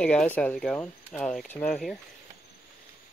Hey guys, how's it going? I like to mow here.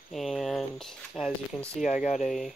And as you can see, I got a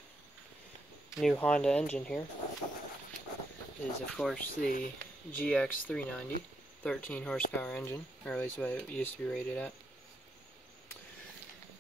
new Honda engine here. It is of course the GX390, 13 horsepower engine, or at least what it used to be rated at.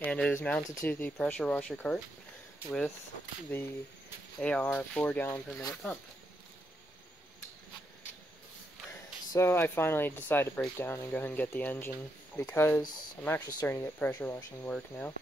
And it is mounted to the pressure washer cart with the AR 4 gallon per minute pump. So I finally decided to break down and go ahead and get the engine because I'm actually starting to get pressure washing work now.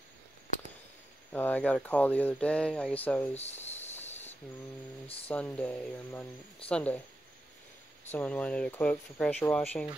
Uh, I got a call the other day. I guess that was mm, Sunday or Monday. Sunday. Someone wanted a quote for pressure washing,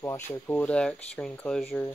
wash their pool deck, screen enclosure,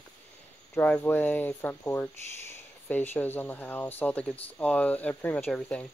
driveway, front porch, fascias on the house, all the good, all uh, pretty much everything.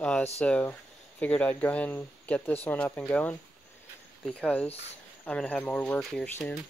Uh, so figured I'd go ahead and get this one up and going because I'm going to have more work here soon.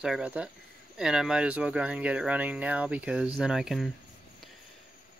Sorry about that. And I might as well go ahead and get it running now because then I can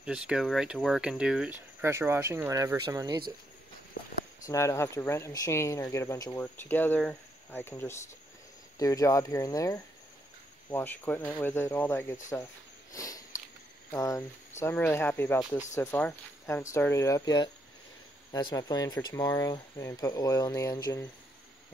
just go right to work and do pressure washing whenever someone needs it. So now I don't have to rent a machine or get a bunch of work together. I can just do a job here and there, wash equipment with it, all that good stuff. Um, so I'm really happy about this so far. Haven't started it up yet. That's my plan for tomorrow. I'm going to put oil in the engine,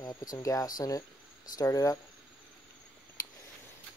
uh, put some gas in it, start it up.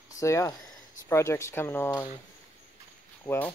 So yeah, this project's coming along well.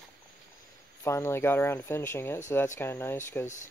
Finally got around to finishing it, so that's kind of nice because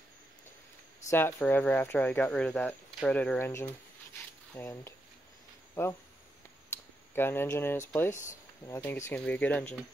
sat forever after I got rid of that Predator engine. And, well, got an engine in its place, and I think it's going to be a good engine.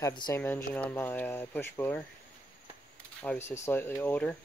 Have the same engine on my uh, push blower, obviously slightly older,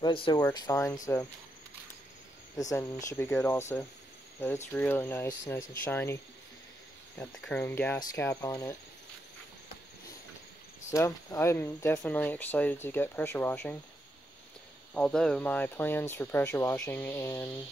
but it still works fine, so this engine should be good also. But it's really nice, nice and shiny. Got the chrome gas cap on it. So, I'm definitely excited to get pressure washing. Although, my plans for pressure washing and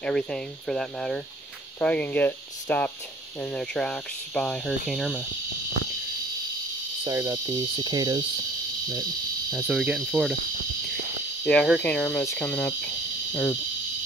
everything, for that matter, probably to get stopped in their tracks by Hurricane Irma. Sorry about the cicadas, but that's what we get in Florida. Yeah, Hurricane Irma is coming up, or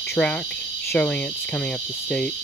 track showing it's coming up the state.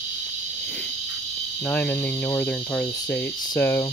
Now I'm in the northern part of the state, so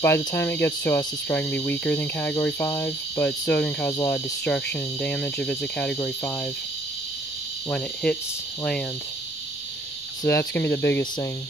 by the time it gets to us, it's probably going to be weaker than Category 5, but still going to cause a lot of destruction and damage if it's a Category 5 when it hits land. So that's going to be the biggest thing,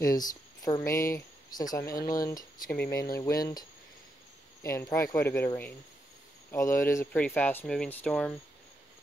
is for me, since I'm inland, it's going to be mainly wind and probably quite a bit of rain. Although it is a pretty fast moving storm,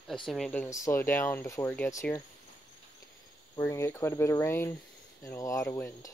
assuming it doesn't slow down before it gets here, we're going to get quite a bit of rain and a lot of wind.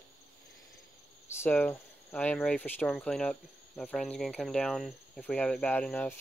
So, I am ready for storm cleanup. My friend's going to come down if we have it bad enough.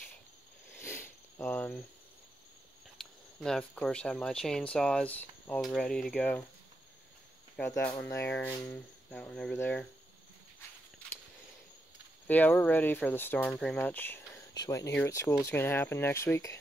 Um, and I, of course, have my chainsaws all ready to go. Got that one there and that one over there. But yeah, we're ready for the storm pretty much. Just waiting to hear what school's going to happen next week.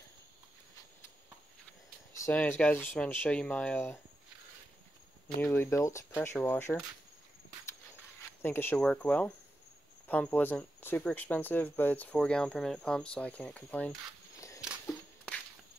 So anyways, guys, I just wanted to show you my uh, newly built pressure washer. I think it should work well. Pump wasn't super expensive, but it's a 4 gallon per minute pump, so I can't complain.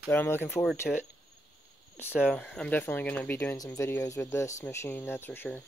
But I'm looking forward to it. So I'm definitely going to be doing some videos with this machine, that's for sure.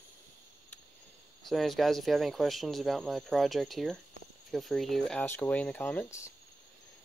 So anyways, guys, if you have any questions about my project here, feel free to ask away in the comments.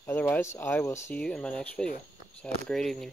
Otherwise, I will see you in my next video. So have a great evening.